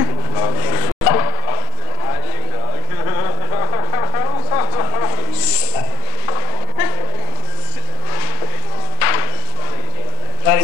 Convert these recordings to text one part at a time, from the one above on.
Ladies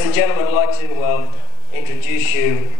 and gentlemen, I'd like to um, introduce you,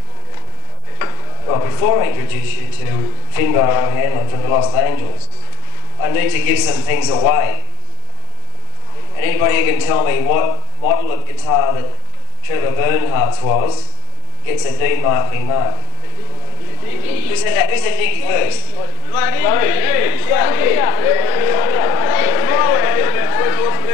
well, before I introduce you to Finbar O'Hanlon from the Lost Angels, I need to give some things away. And anybody who can tell me what model of guitar that Trevor Bernhardt's was gets a D marking mark. Who said that? Who said Dinky first?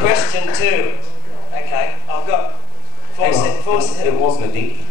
Question two. Okay, I've got four, Hang se- four it, se- it wasn't a dinky.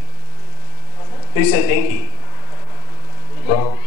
Who said dinky? Wrong.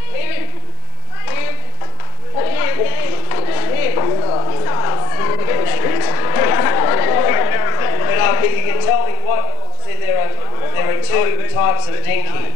Two types of dinky.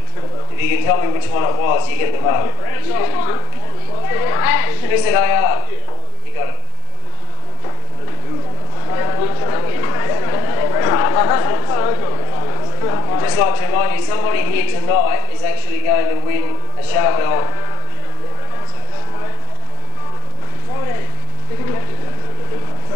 If you can tell me which one it was, you get the mark. Who said AR? You got it. Just like to remind you, somebody here tonight is actually going to win a Charvel.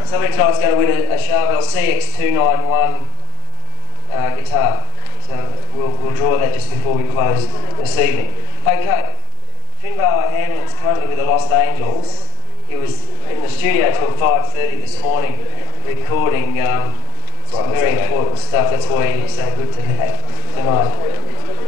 Somebody tonight's going to win a, a Charvel CX291 uh, guitar. So we'll, we'll draw that just before we close this evening. Okay, Finbar O'Hanlon's currently with the Lost Angels. He was in the studio till 5.30 this morning recording um, some very that's okay. important stuff. That's why he's so good today, tonight.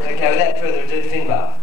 Okay, without further ado, Finbar.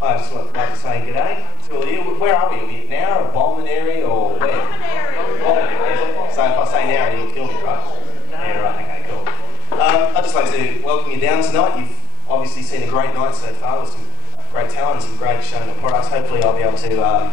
Hi, I just want like to say good day to all you. Where are we? Are we at now, Bomaderry, or where? So if I say now, you'll kill me, right? Yeah, right. Okay, cool. Um, I'd just like to welcome you down tonight. You've obviously seen a great night so far with some great talent and some great showing of products. Hopefully, I'll be able to um,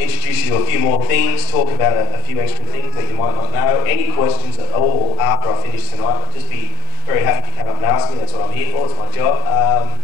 introduce you to a few more things, talk about a, a few extra things that you might not know. Any questions at all after I finish tonight, I'd just be very happy you come up and ask me. That's what I'm here for. It's my job. Um,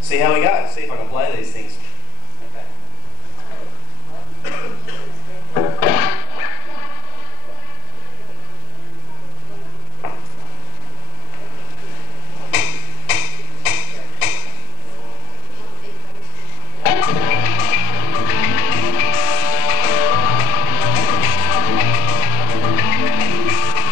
see how we go. See if I can play these things.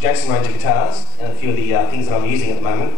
Jackson range of guitars and a few of the uh, things that I'm using at the moment.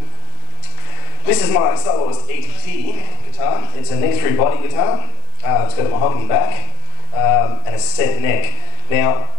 This is my Soloist ETT guitar. It's an X3 body guitar. Uh, it's got a mahogany back um, and a set neck. Now,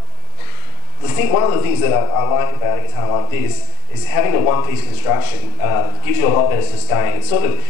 the thing, one of the things that I, I, like about a guitar like this is having a one-piece construction uh, gives you a lot better sustain. It sort of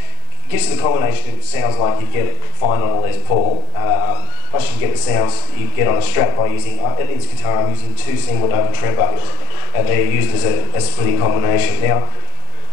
gives you the combination it sounds like you'd get fine on a Les Paul. Um, plus you get the sounds you get on a Strat by using, uh, at this guitar I'm using two single double trap buckets and they're used as a, a, splitting combination. Now,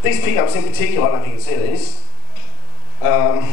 these pickups in particular, I don't know if you can see these, um,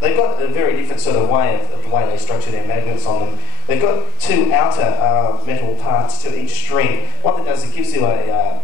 they've got a very different sort of way of, of, the way they structure their magnets on them. They've got two outer uh, metal parts to each string. What that does, is it gives you a, uh,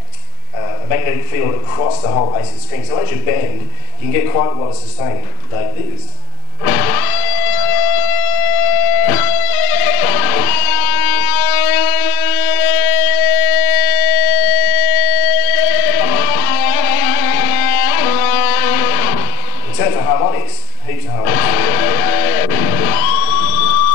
uh, a magnetic field across the whole base of the string. So as you bend, you can get quite a lot of sustain like this.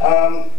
Um,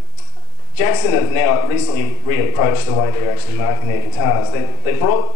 Jackson have now recently reapproached the way they're actually marketing their guitars. They, they brought,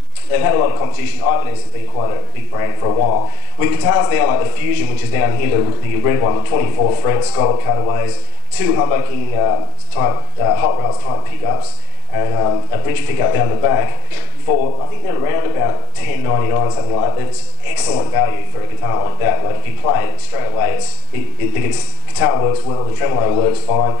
they've had a lot of competition. Ibanez have been quite a big brand for a while. With guitars now like the Fusion, which is down here, the, the red one, the 24 fret, scallop cutaways, two humbucking uh, type, uh, hot rails type pickups, and um, a bridge pickup down the back for, I think they're around about ten ninety nine, something like that. It's excellent value for a guitar like that. Like if you play it straight away, it's, it, it, the guitar works well, the tremolo works fine,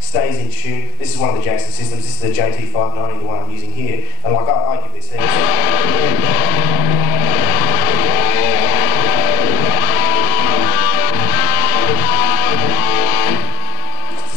stays in tune. This is one of the Jackson systems. This is the JT590, the one I'm using here. And like, I, I give this heaps.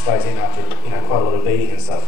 stays in after you know quite a lot of beating and stuff.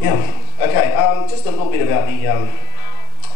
Yeah. Okay. Um, just a little bit about the um,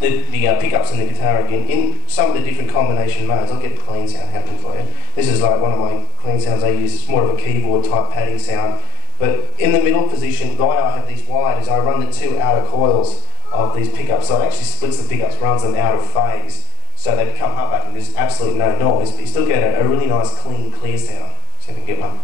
the, the uh, pickups and the guitar again. In some of the different combination modes, I'll get the clean sound happening for you. This is like one of my clean sounds I use. It's more of a keyboard type padding sound. But in the middle position, the way I have these wired is I run the two outer coils of these pickups. So it actually splits the pickups, runs them out of phase. So they become humbucking. There's absolutely no noise, but you still get a, a really nice, clean, clear sound. See if I can get one.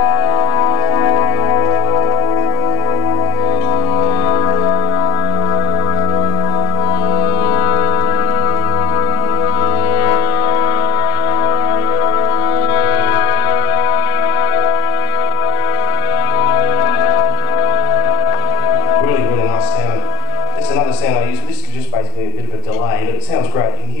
Great. Can hear